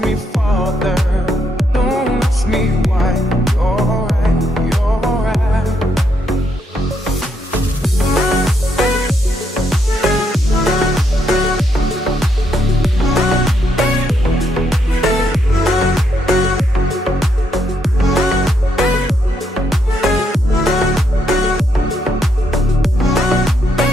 me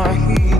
my heat.